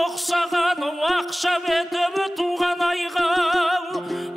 оқсаған ақша бетіп туған айға.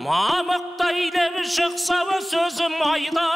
Мамықтай деп шықса сөзім айда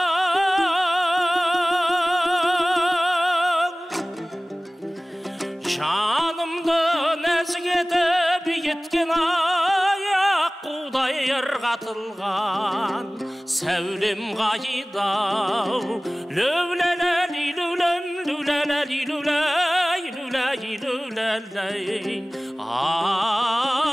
жанымды нәзік етіп еткен ай аққудай ырғатылған. Сәулем қайда ләуләләли ләуләм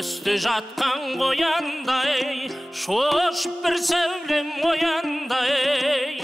түсті жатқан қояндай шошып бір сәулем ояндай.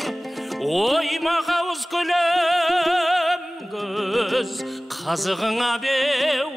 Оймақ ауыз күлем көз қазығыңа беу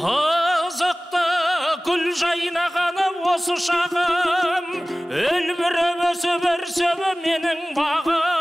қызықты гүл жайнағаны осы шағым. Үлбіреп өсіп өрсіп менің бағым.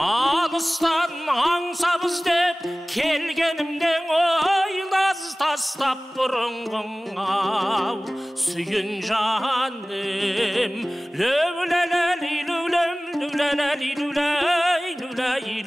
Алыстан аңсап іздеп келгенімде ойлаз тастап бұрынғың ау сүйін жаным ләуләләли ләуләм ләуләләли ләуләй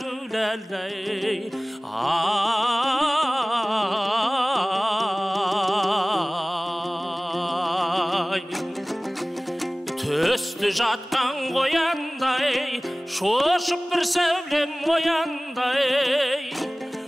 ләуләй ләуләләй ай төсті жатқан қояндай шошып бір сәулем ояндай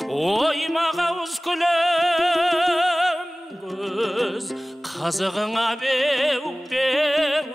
оймақ ауыз күлем көз қазығыңа беу беу